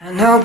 Ciao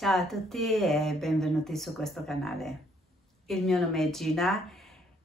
a tutti e benvenuti su questo canale. Il mio nome è Gina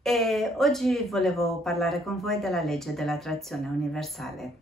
e oggi volevo parlare con voi della legge dell'attrazione universale.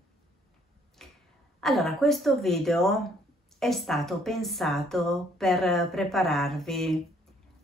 Allora, questo video è stato pensato per prepararvi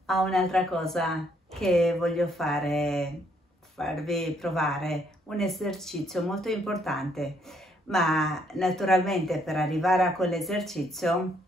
a un'altra cosa che voglio fare, farvi provare un esercizio molto importante, ma naturalmente per arrivare a quell'esercizio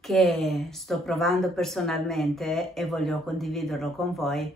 che sto provando personalmente e voglio condividerlo con voi,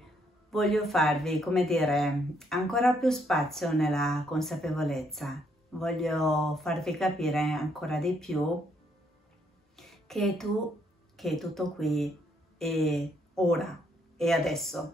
voglio farvi, come dire, ancora più spazio nella consapevolezza. Voglio farvi capire ancora di più che tu, che è tutto qui e ora e adesso.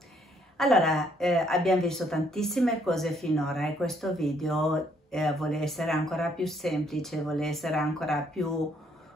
Allora, eh, abbiamo visto tantissime cose finora e questo video eh, vuole essere ancora più semplice, vuole essere ancora più,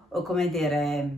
come dire,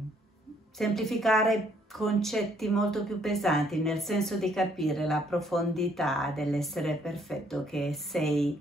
semplificare concetti molto più pesanti nel senso di capire la profondità dell'essere perfetto che sei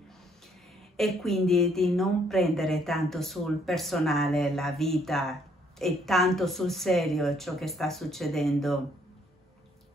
e quindi di non prendere tanto sul personale la vita e tanto sul serio ciò che sta succedendo,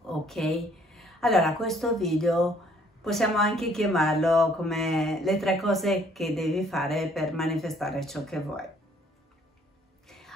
ok? Allora, questo video possiamo anche chiamarlo come le tre cose che devi fare per manifestare ciò che vuoi.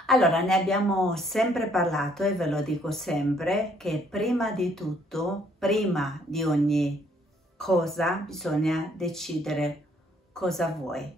Allora, ne abbiamo sempre parlato e ve lo dico sempre che prima di tutto, prima di ogni cosa, bisogna decidere cosa vuoi.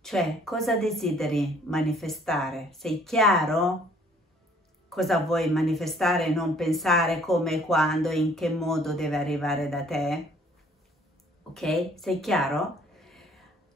Cioè, cosa desideri manifestare? Sei chiaro? Cosa vuoi manifestare, non pensare come, quando, in che modo deve arrivare da te. Ok? Sei chiaro?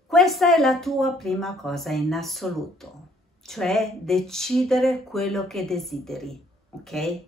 Questa è la tua prima cosa in assoluto, cioè decidere quello che desideri, ok?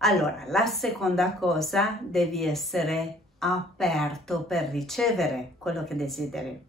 Allora, la seconda cosa, devi essere aperto per ricevere quello che desideri,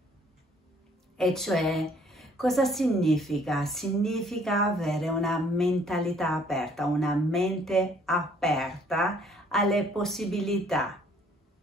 e cioè Cosa significa? Significa avere una mentalità aperta, una mente aperta alle possibilità,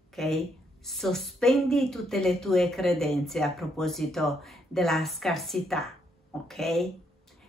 ok? Sospendi tutte le tue credenze a proposito della scarsità, ok?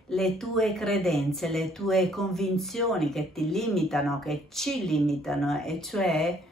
Le tue credenze, le tue convinzioni che ti limitano, che ci limitano, e cioè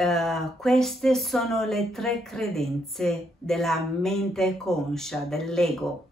Uh, queste sono le tre credenze della mente conscia, dell'ego.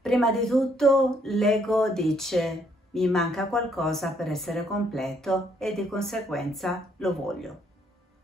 Prima di tutto l'ego dice mi manca qualcosa per essere completo e di conseguenza lo voglio.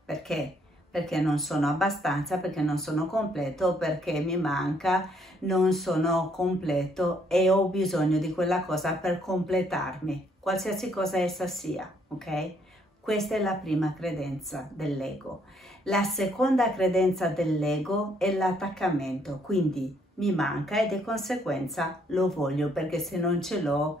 Perché? Perché non sono abbastanza, perché non sono completo, perché mi manca, non sono completo e ho bisogno di quella cosa per completarmi, qualsiasi cosa essa sia, ok? Questa è la prima credenza dell'ego. La seconda credenza dell'ego è l'attaccamento, quindi mi manca e di conseguenza lo voglio perché se non ce l'ho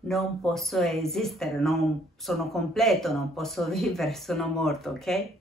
non posso esistere, non sono completo, non posso vivere, sono morto, ok?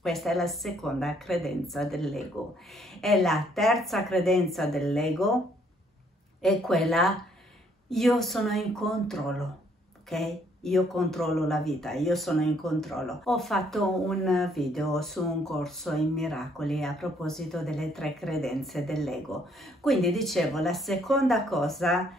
Questa è la seconda credenza dell'ego. E la terza credenza dell'ego è quella io sono in controllo, ok? Io controllo la vita, io sono in controllo. Ho fatto un video su un corso in miracoli a proposito delle tre credenze dell'ego. Quindi dicevo, la seconda cosa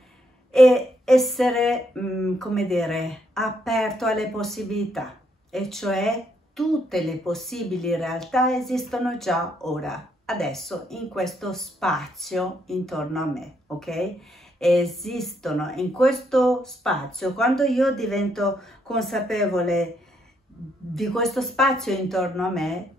è essere, mm, come dire, aperto alle possibilità, e cioè tutte le possibili realtà esistono già ora, adesso, in questo spazio intorno a me, ok? Esistono in questo spazio, quando io divento consapevole di questo spazio intorno a me,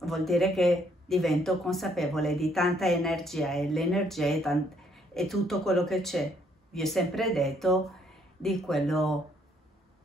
vuol dire che divento consapevole di tanta energia e l'energia è, tutto quello che c'è. Vi ho sempre detto di quello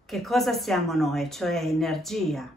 che cosa siamo noi, cioè energia,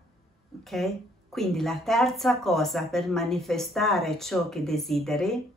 ok? Quindi la terza cosa per manifestare ciò che desideri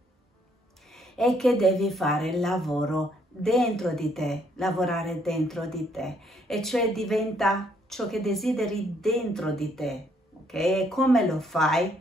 è che devi fare il lavoro dentro di te, lavorare dentro di te, e cioè diventa ciò che desideri dentro di te, ok? Come lo fai?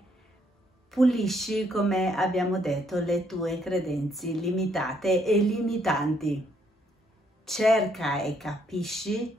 Pulisci, come abbiamo detto, le tue credenze limitate e limitanti. Cerca e capisci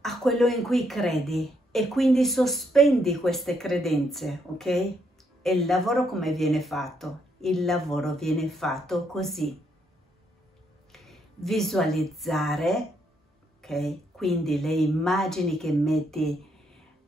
a quello in cui credi e quindi sospendi queste credenze, ok? E il lavoro come viene fatto? Il lavoro viene fatto così. Visualizzare, ok? Quindi le immagini che metti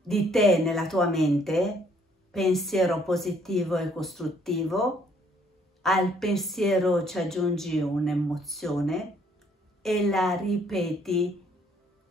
di te nella tua mente, pensiero positivo e costruttivo, al pensiero ci aggiungi un'emozione e la ripeti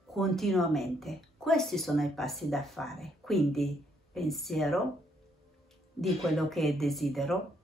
continuamente. Questi sono i passi da fare. Quindi pensiero di quello che desidero,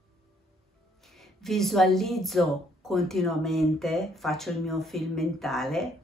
visualizzo continuamente, faccio il mio film mentale,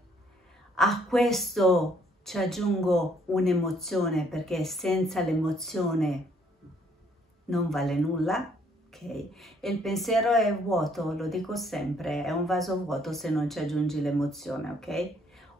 a questo ci aggiungo un'emozione perché senza l'emozione non vale nulla, ok? Il pensiero è vuoto, lo dico sempre, è un vaso vuoto se non ci aggiungi l'emozione, ok?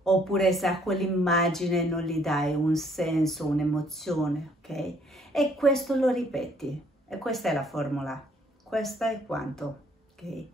Oppure se a quell'immagine non gli dai un senso, un'emozione, ok? E questo lo ripeti. E questa è la formula. Questa è quanto, ok?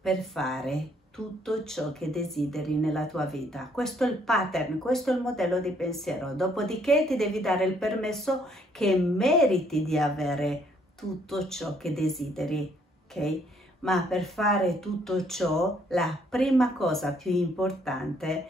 Per fare tutto ciò che desideri nella tua vita. Questo è il pattern, questo è il modello di pensiero. Dopodiché ti devi dare il permesso che meriti di avere tutto ciò che desideri, ok? Ma per fare tutto ciò, la prima cosa più importante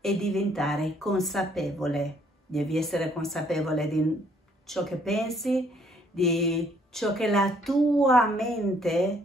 è diventare consapevole. Devi essere consapevole di ciò che pensi, di ciò che la tua mente,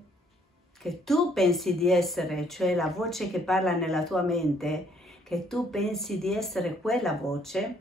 che tu pensi di essere, cioè la voce che parla nella tua mente, che tu pensi di essere quella voce,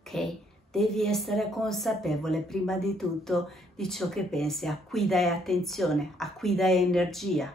ok? Devi essere consapevole prima di tutto di ciò che pensi, a cui dai attenzione, a cui dai energia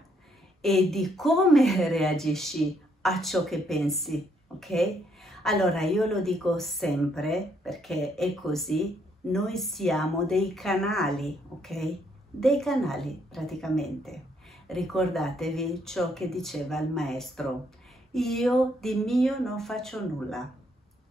e di come reagisci a ciò che pensi, ok? Allora io lo dico sempre perché è così, noi siamo dei canali, ok? Dei canali praticamente. Ricordatevi ciò che diceva il maestro. Io di mio non faccio nulla.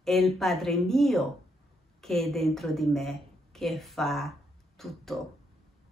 È il Padre mio che è dentro di me che fa tutto,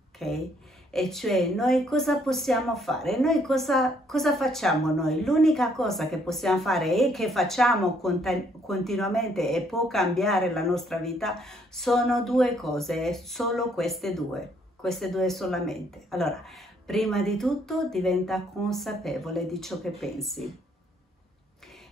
ok? E cioè noi cosa possiamo fare? Noi cosa, cosa facciamo noi? L'unica cosa che possiamo fare e che facciamo continuamente e può cambiare la nostra vita sono due cose, solo queste due, queste due solamente. Allora, prima di tutto diventa consapevole di ciò che pensi.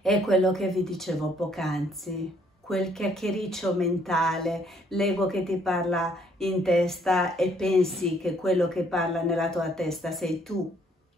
È quello che vi dicevo poc'anzi quel chiacchiericcio mentale, l'ego che ti parla in testa e pensi che quello che parla nella tua testa sei tu.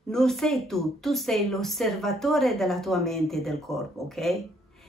Non sei tu, tu sei l'osservatore della tua mente e del corpo, ok?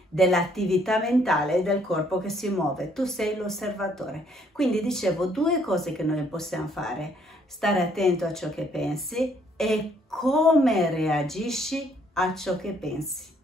Dell'attività mentale e del corpo che si muove, tu sei l'osservatore. Quindi dicevo due cose che noi possiamo fare, stare attento a ciò che pensi e come reagisci a ciò che pensi.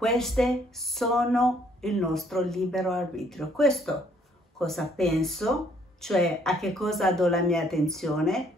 Queste sono il nostro libero arbitrio. Questo cosa penso, cioè a che cosa do la mia attenzione,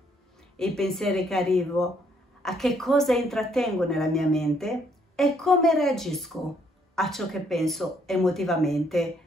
i pensieri che arrivo, a che cosa intrattengo nella mia mente? E come reagisco a ciò che penso emotivamente?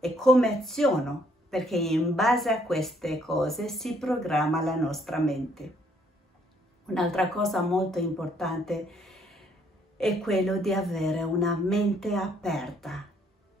E come aziono, perché in base a queste cose si programma la nostra mente. Un'altra cosa molto importante è è quello di avere una mente aperta.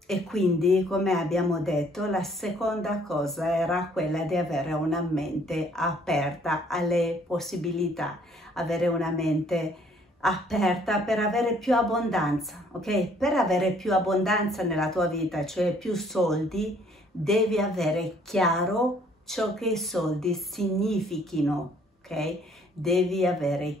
E quindi, come abbiamo detto, la seconda cosa era quella di avere una mente aperta alle possibilità, avere una mente aperta per avere più abbondanza, ok? Per avere più abbondanza nella tua vita, cioè più soldi, devi avere chiaro ciò che i soldi significhino, ok? Devi avere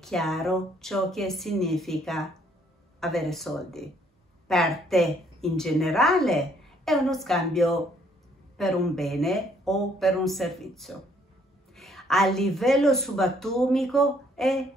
chiaro ciò che significa avere soldi. Per te in generale è uno scambio per un bene o per un servizio. A livello subatomico è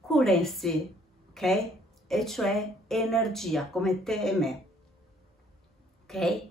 currency, ok? E cioè energia come te e me. Ok?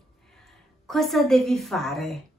Cosa devi fare?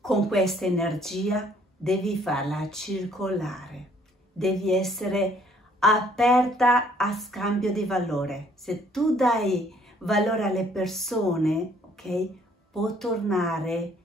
Con questa energia devi farla circolare. Devi essere aperta a scambio di valore. Se tu dai valore alle persone, ok, può tornare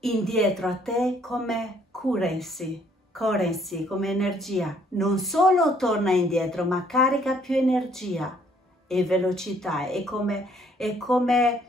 indietro a te come currency, currency, come energia. Non solo torna indietro, ma carica più energia e velocità. È come, è come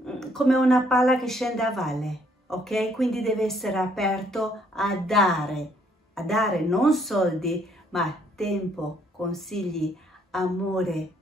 mm, come una palla che scende a valle, ok? Quindi deve essere aperto a dare, a dare non soldi, ma tempo, consigli, amore,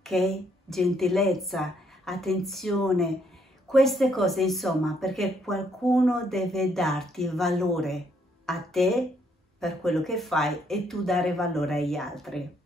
ok? Gentilezza, attenzione, queste cose insomma, perché qualcuno deve darti valore a te per quello che fai e tu dare valore agli altri.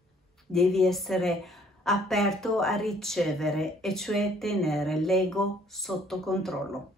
Devi essere aperto a ricevere e cioè tenere l'ego sotto controllo.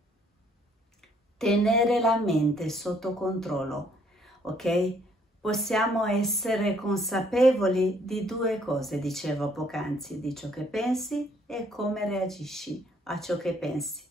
Tenere la mente sotto controllo, ok? Possiamo essere consapevoli di due cose, dicevo poc'anzi, di ciò che pensi e come reagisci a ciò che pensi.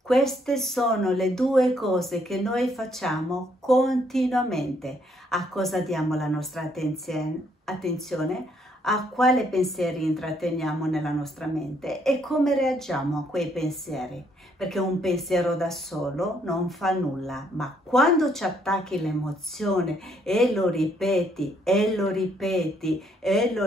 Queste sono le due cose che noi facciamo continuamente. A cosa diamo la nostra attenzione? a quale pensieri intratteniamo nella nostra mente e come reagiamo a quei pensieri. Perché un pensiero da solo non fa nulla, ma quando ci attacchi l'emozione e lo ripeti e lo ripeti e lo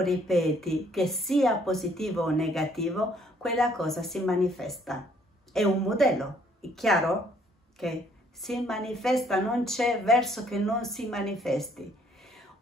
ripeti, che sia positivo o negativo, quella cosa si manifesta. È un modello, è chiaro? Che si manifesta, non c'è verso che non si manifesti.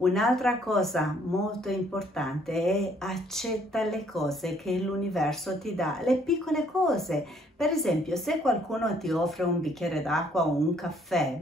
Un'altra cosa molto importante è accetta le cose che l'universo ti dà, le piccole cose. Per esempio, se qualcuno ti offre un bicchiere d'acqua o un caffè,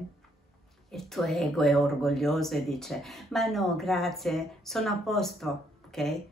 il tuo ego è orgoglioso e dice, ma no, grazie, sono a posto, ok?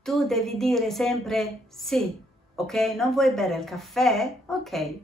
Tu devi dire sempre sì, ok? Non vuoi bere il caffè? Ok,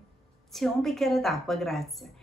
sì, un bicchiere d'acqua, grazie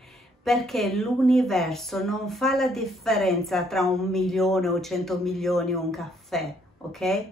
perché l'universo non fa la differenza tra un milione o cento milioni o un caffè, ok?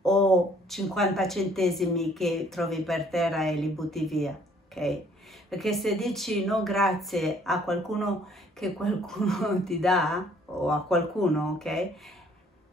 O 50 centesimi che trovi per terra e li butti via, ok? Perché se dici no grazie a qualcuno che qualcuno ti dà o a qualcuno, ok?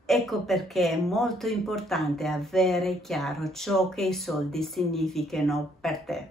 Ecco perché è molto importante avere chiaro ciò che i soldi significano per te.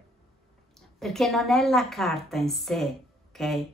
Perché non è la carta in sé, ok?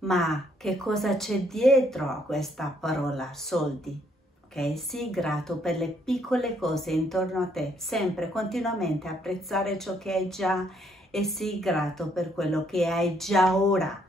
Ma che cosa c'è dietro a questa parola soldi? Ok? Sii grato per le piccole cose intorno a te, sempre, continuamente apprezzare ciò che hai già e sii grato per quello che hai già ora.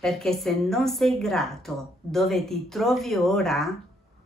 Perché se non sei grato dove ti trovi ora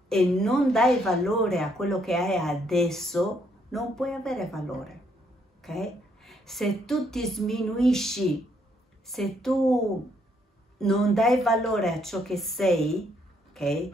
e non dai valore a quello che hai adesso, non puoi avere valore. Ok? Se tu ti sminuisci se tu non dai valore a ciò che sei, ok?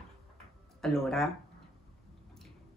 Allora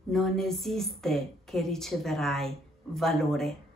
non esiste che riceverai valore.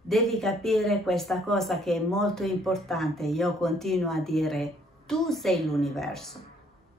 Devi capire questa cosa che è molto importante. Io continuo a dire, tu sei l'universo.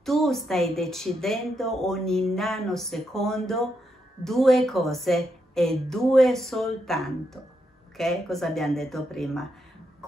Tu stai decidendo ogni nanosecondo due cose e due soltanto. Ok? Cosa abbiamo detto prima?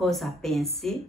Cosa pensi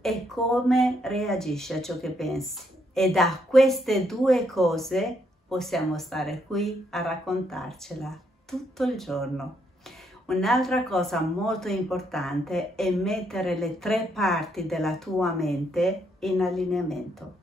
e come reagisci a ciò che pensi. E da queste due cose possiamo stare qui a raccontarcela tutto il giorno. Un'altra cosa molto importante è mettere le tre parti della tua mente in allineamento.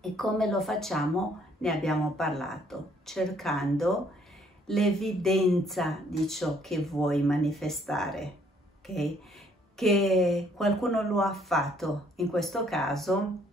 E come lo facciamo? Ne abbiamo parlato, cercando l'evidenza di ciò che vuoi manifestare ok? Che qualcuno lo ha fatto, in questo caso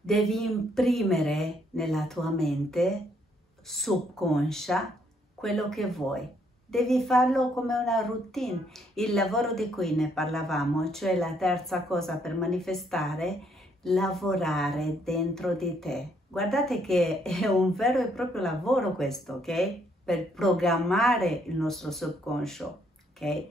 devi imprimere nella tua mente subconscia quello che vuoi. Devi farlo come una routine. Il lavoro di cui ne parlavamo, cioè la terza cosa per manifestare, lavorare dentro di te. Guardate che è un vero e proprio lavoro questo, ok? Per programmare il nostro subconscio, ok?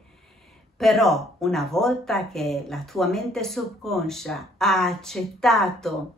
Però una volta che la tua mente subconscia ha accettato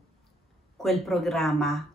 quel programma,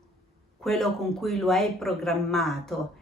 quello con cui lo hai programmato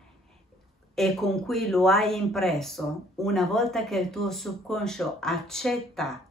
e con cui lo hai impresso, una volta che il tuo subconscio accetta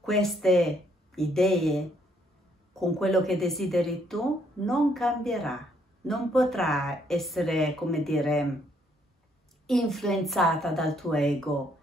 queste idee con quello che desideri tu, non cambierà, non potrà essere, come dire, influenzata dal tuo ego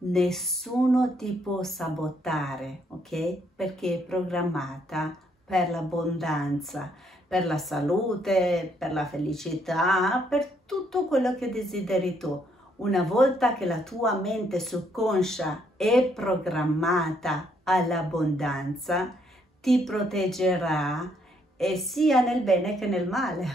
nessuno ti può sabotare, ok? Perché è programmata per l'abbondanza, per la salute, per la felicità, per tutto quello che desideri tu. Una volta che la tua mente subconscia è programmata all'abbondanza, ti proteggerà e sia nel bene che nel male,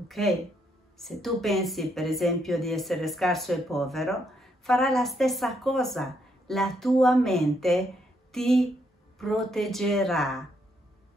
ok? Se tu pensi per esempio di essere scarso e povero, farà la stessa cosa. La tua mente ti proteggerà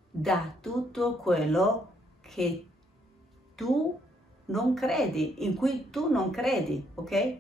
da tutto quello che tu non credi, in cui tu non credi, ok?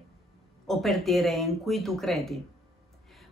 O per dire in cui tu credi.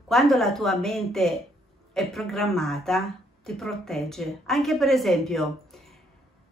Quando la tua mente è programmata, ti protegge. Anche per esempio,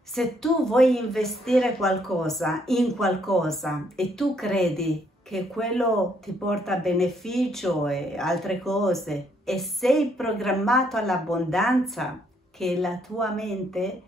se tu vuoi investire qualcosa in qualcosa e tu credi che quello ti porta beneficio e altre cose e sei programmato all'abbondanza che la tua mente,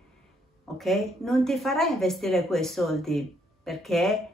ok, non ti farà investire quei soldi perché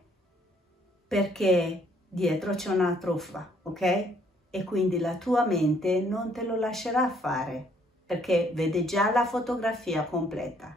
perché dietro c'è una truffa, ok? E quindi la tua mente non te lo lascerà fare perché vede già la fotografia completa.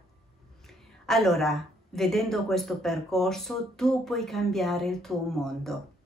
Allora, vedendo questo percorso, tu puoi cambiare il tuo mondo.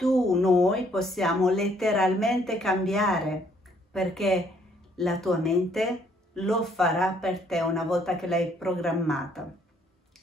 Tu, noi possiamo letteralmente cambiare perché la tua mente lo farà per te una volta che l'hai programmata.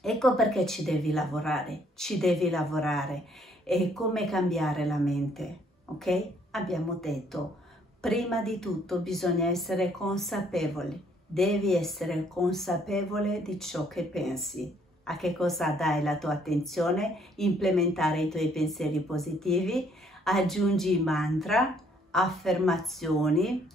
Ecco perché ci devi lavorare, ci devi lavorare. E come cambiare la mente, ok? Abbiamo detto, prima di tutto bisogna essere consapevoli Devi essere consapevole di ciò che pensi, a che cosa dai la tua attenzione, implementare i tuoi pensieri positivi, aggiungi mantra, affermazioni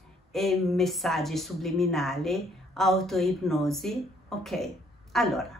e messaggi subliminali, autoipnosi. Ok, allora,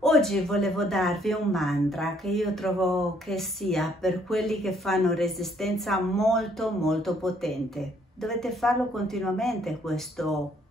oggi volevo darvi un mantra che io trovo che sia per quelli che fanno resistenza molto molto potente. Dovete farlo continuamente questo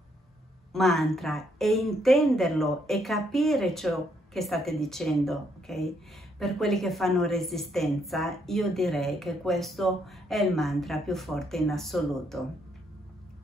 mantra e intenderlo e capire ciò che state dicendo, ok? Per quelli che fanno resistenza, io direi che questo è il mantra più forte in assoluto.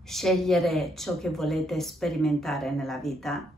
Scegliere ciò che volete sperimentare nella vita,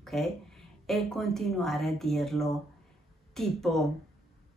ok? E continuare a dirlo tipo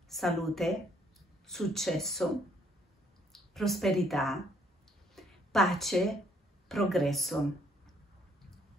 salute, successo, prosperità, pace, progresso,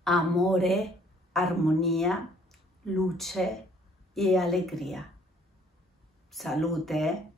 amore, armonia, luce e allegria. Salute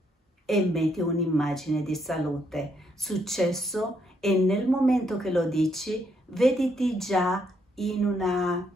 e metti un'immagine di salute, successo e nel momento che lo dici vediti già in una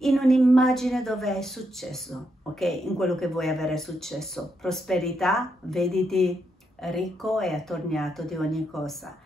in un'immagine dove è successo, ok? In quello che vuoi avere successo. Prosperità, vediti ricco e attorniato di ogni cosa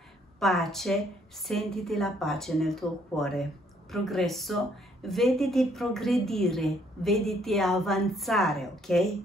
pace, sentiti la pace nel tuo cuore. Progresso, vediti progredire, vediti avanzare, ok?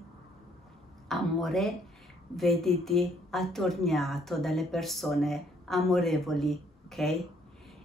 Amore, vediti attorniato dalle persone amorevoli, ok?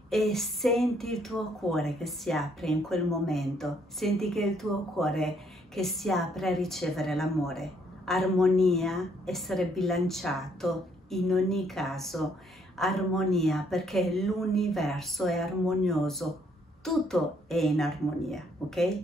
E senti il tuo cuore che si apre in quel momento, senti che il tuo cuore che si apre a ricevere l'amore. Armonia, essere bilanciato in ogni caso armonia perché l'universo è armonioso, tutto è in armonia, ok?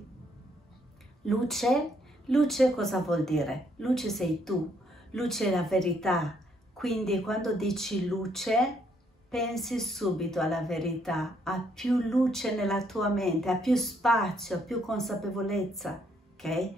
Luce, luce cosa vuol dire? Luce sei tu, luce è la verità, quindi quando dici luce pensi subito alla verità, ha più luce nella tua mente, ha più spazio, ha più consapevolezza, ok?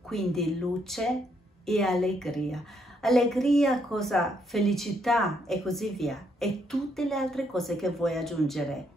Quindi luce e allegria allegria, cosa, felicità e così via, e tutte le altre cose che vuoi aggiungere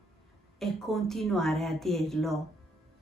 e continuare a dirlo,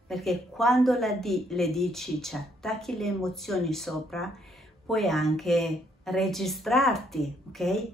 perché quando di, le dici, ci attacchi le emozioni sopra, puoi anche registrarti, ok?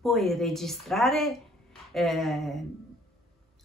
Puoi registrare eh,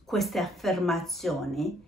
queste affermazioni,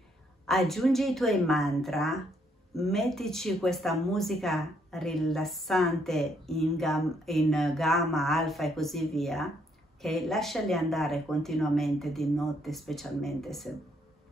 aggiungi i tuoi mantra, mettici questa musica rilassante in, gam, in gamma, alfa e così via, che lasciali andare continuamente di notte, specialmente se,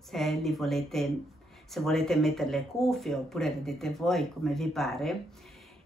se li volete, se volete mettere le cuffie oppure vedete voi come vi pare,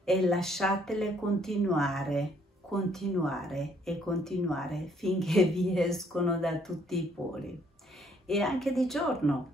e lasciatele continuare, continuare e continuare finché vi escono da tutti i pori. E anche di giorno,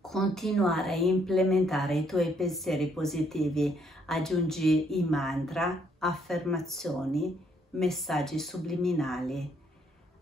continuare a implementare i tuoi pensieri positivi, aggiungi i mantra, affermazioni, messaggi subliminali,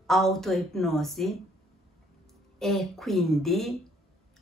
autoipnosi e quindi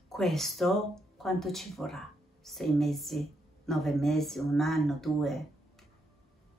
questo quanto ci vorrà? Sei mesi, nove mesi, un anno, due?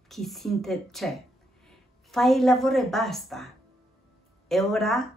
Chi si cioè, fai il lavoro e basta. E ora,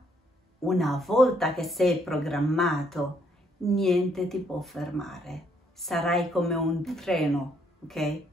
una volta che sei programmato, niente ti può fermare. Sarai come un treno, ok?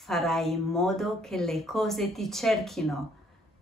Farai in modo che le cose ti cerchino,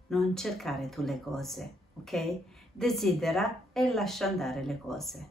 non cercare tu le cose, ok? Desidera e lascia andare le cose,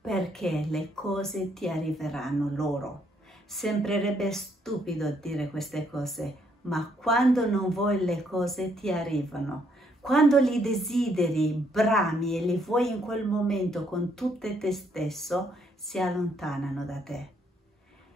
perché le cose ti arriveranno loro. Sembrerebbe stupido dire queste cose, ma quando non vuoi le cose ti arrivano. Quando li desideri, brami e li vuoi in quel momento con tutte te stesso, si allontanano da te.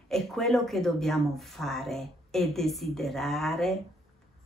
E quello che dobbiamo fare è desiderare,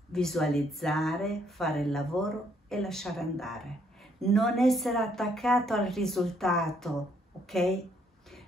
visualizzare, fare il lavoro e lasciare andare. Non essere attaccato al risultato, ok?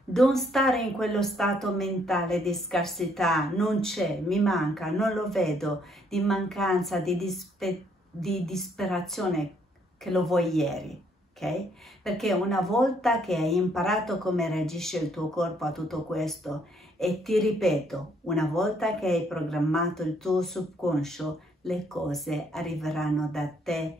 Non stare in quello stato mentale di scarsità, non c'è, mi manca, non lo vedo, di mancanza, di dispetto di disperazione che lo vuoi ieri, ok? Perché una volta che hai imparato come reagisce il tuo corpo a tutto questo e ti ripeto, una volta che hai programmato il tuo subconscio, le cose arriveranno da te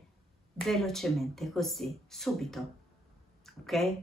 velocemente così, subito, ok?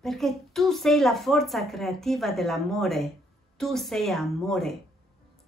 Perché tu sei la forza creativa dell'amore, tu sei amore,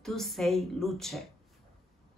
tu sei luce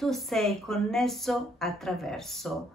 tu sei connesso attraverso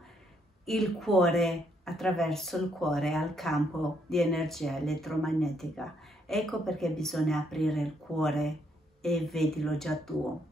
il cuore, attraverso il cuore al campo di energia elettromagnetica. Ecco perché bisogna aprire il cuore e vedilo già tuo.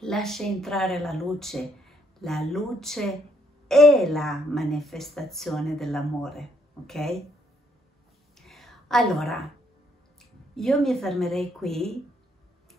Lascia entrare la luce. La luce è la manifestazione dell'amore, ok? Allora, io mi fermerei qui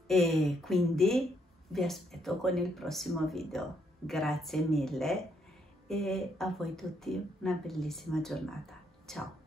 e quindi vi aspetto con il prossimo video. Grazie mille e a voi tutti una bellissima giornata. Ciao!